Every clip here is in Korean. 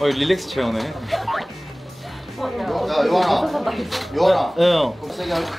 어 릴렉스 체어네. 야 요한아 요한아 네 형. 좀 세게 할 거야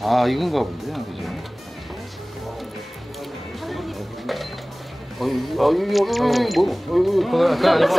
아 이건가 본데 그죠 어이 어이 어이 뭐 어이 그거 아니고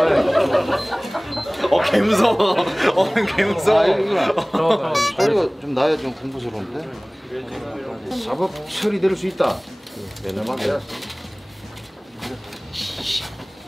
어 개무서워. 어 개무서워. 아 이거 소리가 좀 나야 좀 공부스러운데? 작업 처리될 수 있다. 내려막이야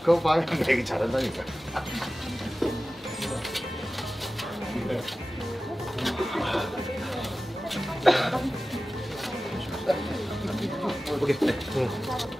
그거 봐요. 얘기 잘한다니까.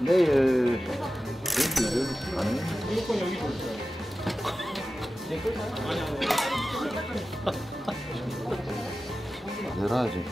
내일. 렌트 가능해? 내려야지.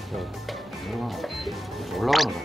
내려가. 올라가는 거.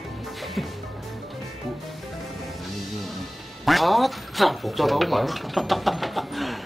아, 참 복잡하고 말.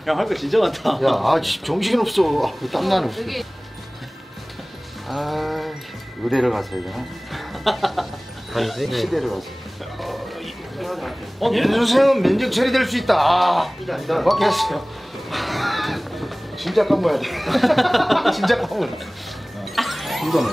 형할 거 진짜 많다. 야, 아, 씨, 정신 없어. 아, 땀나네. 아, 의대를 갔어야 되나? 아니지? 시대를 갔어. 어, 연수생은 면접 처리될 수 있다. 아, 맞겠어요. 진짜 까먹어야 돼. 진짜 까먹어야 돼. 이거는.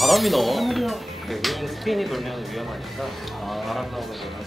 바람이 넣어. 요즘 스핀이 돌면 위험하니까 바람 나오면 되나?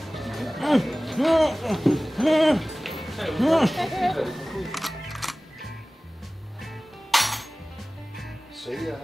세야.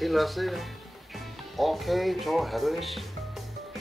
일났어요. 오케이, 저 해리스.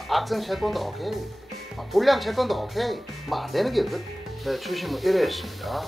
악성 채권도 오케이. 아, 불량 채권도 오케이. 뭐 안 되는 게 없거든. 네, 주심은 이랬습니다.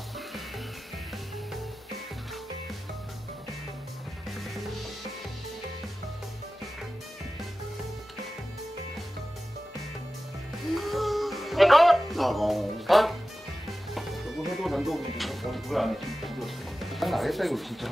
나공. 가. 그거 해도 난도 왜안 해? 안 나겠다 이거 진짜.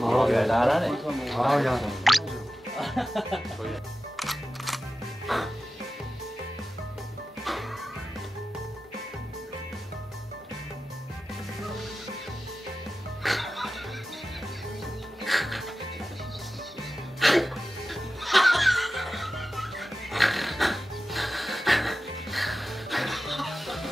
아, 야, 나라네. 아, 야.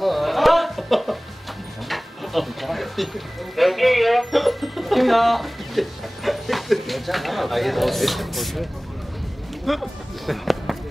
Vamos.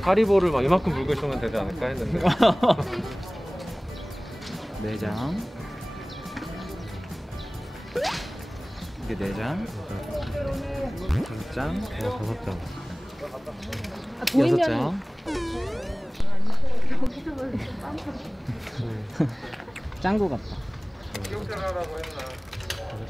하리보를 막 이만큼 물고 있으면 되지 않을까 했는데 내장. 이게 내장. 다섯 장. 어, 다섯 장 여섯 장. 짱구 같다.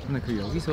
근데 그 여기서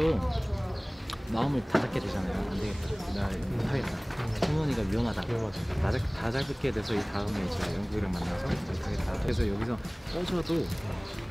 마음을 다 잡게 되잖아요. 안 되겠다. 나 못하겠다. 소문이가 위험하다. 위험하다. 다, 잡, 잡게 돼서 이 다음에 이제 영국이랑 만나서 못하겠다. 그래서 여기서 꺼져도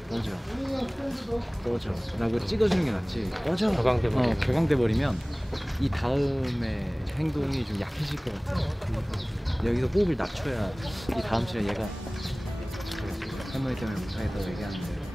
꺼져. 꺼져. 나 그거 찍어주는 게 낫지. 꺼져. 격앙돼 버리면. 어, 격앙돼 버리면 이 다음에 행동이 좀 약해질 것 같아. 여기서 호흡을 낮춰야 이 다음 시간 얘가 할머니 때문에 못하겠다고 얘기하는데.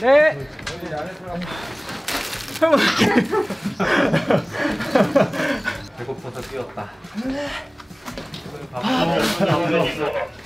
네. 배고파서 뛰었다.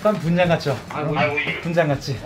난 분장 같죠? 분장 같지?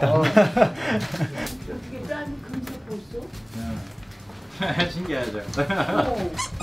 신기하죠?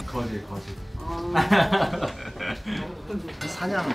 거지 거지. 사냥.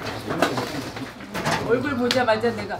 얼굴 보자마자 내가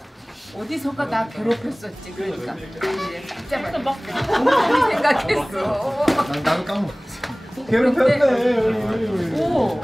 어디선가 나 괴롭혔었지 그러니까. 이제 짝짝만 막 너무 생각했어. 난 나도 까먹었어. 괴롭혔네. 오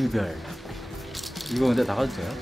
우주별 이거 근데 나가도 돼요?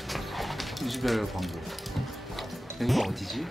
우주별 광고 여기가 어디지?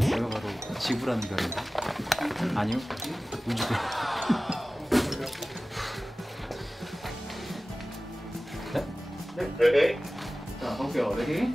여기가 바로 지구라는 별인가? 아니요 우주별 네? ready? 자 볼게요 ready?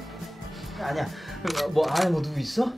아니야 뭐 안에 뭐 누구 있어?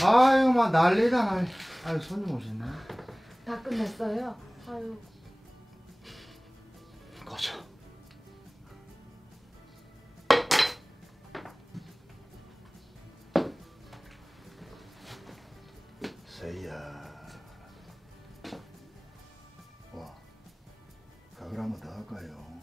아유 막 난리다 난리 아유 손님 오셨네 다 끝냈어요? 아유. 꺼져 세이야. 와 가글 한번 더 할까요?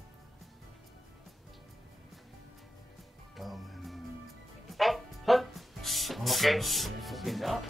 다음에는 오케이. 좋습니다